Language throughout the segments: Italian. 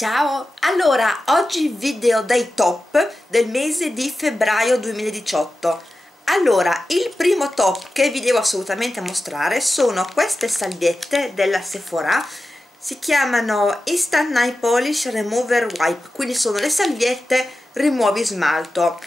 Ciao! Allora, oggi video dei top del mese di febbraio 2018 allora, il primo top che vi devo assolutamente mostrare sono queste salviette della Sephora. Si chiamano Instant Nail Polish Remover Wipe quindi sono le salviette rimuovi smalto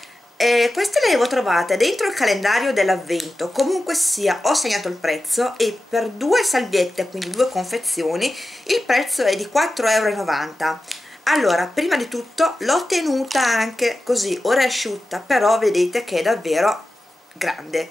eh, queste le avevo trovate dentro il calendario dell'avvento. Comunque sia ho segnato il prezzo e per due salviette quindi due confezioni il prezzo è di 4,90 euro allora prima di tutto l'ho tenuta anche così ora è asciutta però vedete che è davvero grande.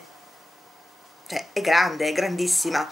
Cioè è grande, è grandissima.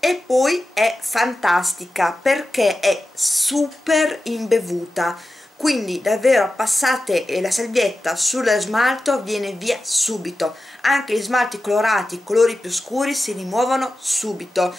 E poi è fantastica perché è super imbevuta quindi davvero passate la salvietta sul smalto viene via subito. Anche gli smalti colorati colori più scuri si rimuovono subito.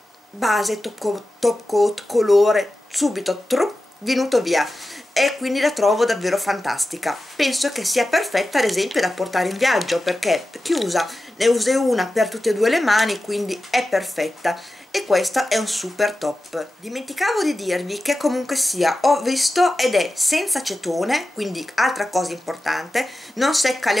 Base, top coat, top coat colore subito trup, venuto via. E quindi la trovo davvero fantastica. Penso che sia perfetta ad esempio da portare in viaggio perché chiusa. Ne usi una per tutte e due le mani quindi è perfetta e questo è un super top dimenticavo di dirvi che comunque sia ho visto ed è senza acetone quindi altra cosa importante non secca le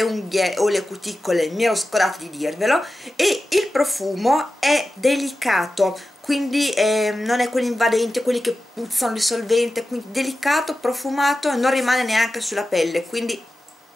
unghie o le cuticole mi ero scordata di dirvelo e il profumo è delicato quindi eh, non è quello invadente, quelli che puzzano di solvente, quindi delicato, profumato e non rimane neanche sulla pelle, quindi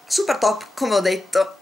super top come ho detto.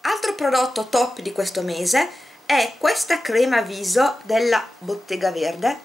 Altro prodotto top di questo mese è questa crema viso della Bottega Verde.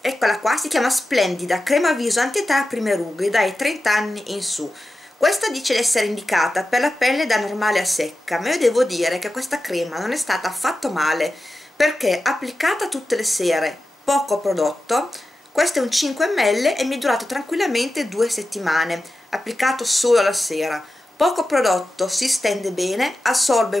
Eccola qua, si chiama Splendida crema viso anti-età prime rughe dai 30 anni in su. Questa dice di essere indicata per la pelle da normale a secca ma io devo dire che questa crema non è stata affatto male perché applicata tutte le sere poco prodotto questo è un 5 ml e mi è durato tranquillamente due settimane applicato solo alla sera poco prodotto, si stende bene, assorbe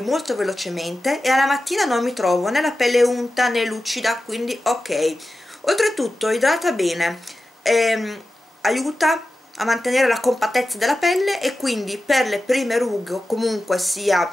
molto velocemente e alla mattina non mi trovo né la pelle unta né lucida, quindi ok. Oltretutto idrata bene, ehm, aiuta a mantenere la compattezza della pelle e quindi per le prime rughe o comunque sia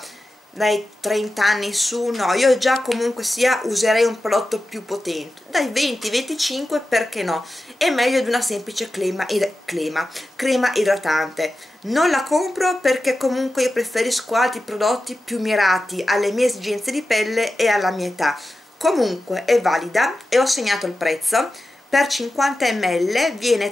dai 30 anni su no io già comunque sia userei un prodotto più potente. Dai 20-25 perché no? È meglio di una semplice crema, crema, crema idratante. Non la compro perché comunque io preferisco altri prodotti più mirati alle mie esigenze di pelle e alla mia età. Comunque è valida e ho segnato il prezzo per 50 ml viene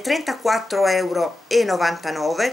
34,99 euro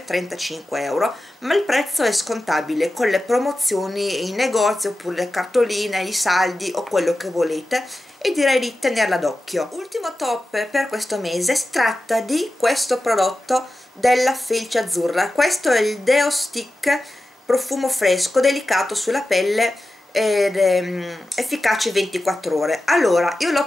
35 euro ma il prezzo è scontabile con le promozioni in negozio oppure le cartoline, i saldi o quello che volete e direi di tenerla d'occhio. Ultimo top per questo mese si tratta di questo prodotto della Felce Azzurra. Questo è il Deo Stick profumo fresco delicato sulla pelle ed è efficace 24 ore. Allora io l'ho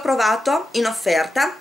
provato in offerta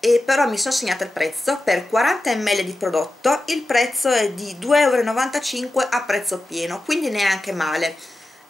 e però mi sono segnata il prezzo. Per 40 ml di prodotto il prezzo è di 2,95 euro a prezzo pieno quindi neanche male.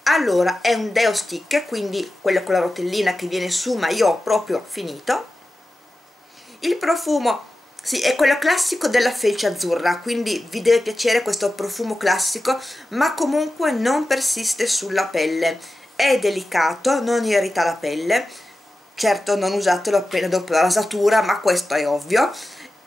Allora è un deo stick quindi quello con la rotellina che viene su ma io ho proprio finito. Il profumo sì, è quello classico della felce azzurra, quindi vi deve piacere questo profumo classico, ma comunque non persiste sulla pelle. È delicato, non irrita la pelle, certo non usatelo appena dopo la rasatura ma questo è ovvio.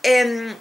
Ehm,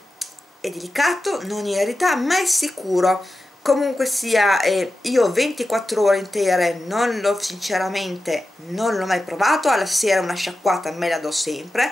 è delicato, non irrita ma è sicuro. Comunque sia eh, io 24 ore intere non l'ho sinceramente non l'ho mai provato. Alla sera una sciacquata me la do sempre.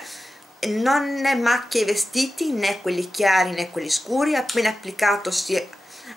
Non ne macchia i vestiti né quelli chiari né quelli scuri. Appena applicato si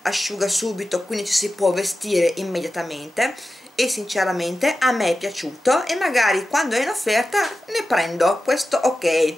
asciuga subito quindi ci si può vestire immediatamente e sinceramente a me è piaciuto e magari quando è in offerta ne prendo questo ok.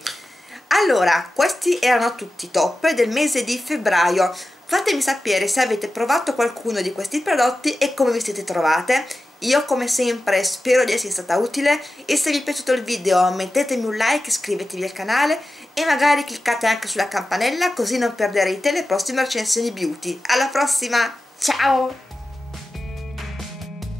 Allora questi erano tutti i top del mese di febbraio. Fatemi sapere se avete provato qualcuno di questi prodotti e come vi siete trovate. Io come sempre spero di essere stata utile e se vi è piaciuto il video mettetemi un like, iscrivetevi al canale e magari cliccate anche sulla campanella così non perderete le prossime recensioni beauty. Alla prossima, ciao!